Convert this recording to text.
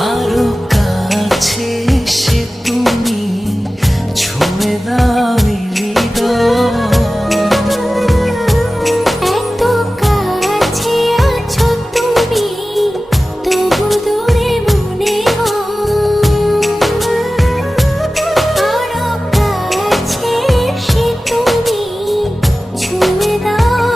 আরও কাছে সে তুমি ছুঁয়ে দাও